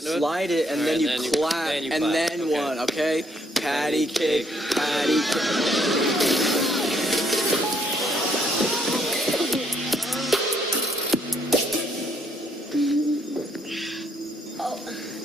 Into slide it, and All then right, you then you- clap, then you and clap, then okay. one. Okay, patty Patty cake, cake. patty cake.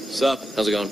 Sup? How's it going?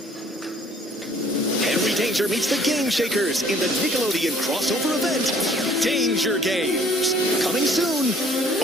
Henry Danger meets the Game Shakers in the Nickelodeon crossover event, Danger Games. Coming soon on Nick.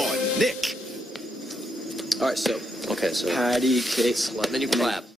All right, so Okay, so patty cake. and then you clap.